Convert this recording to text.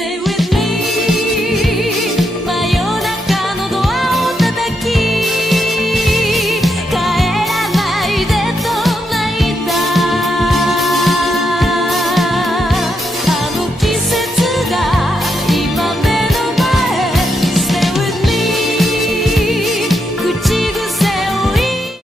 stay with me.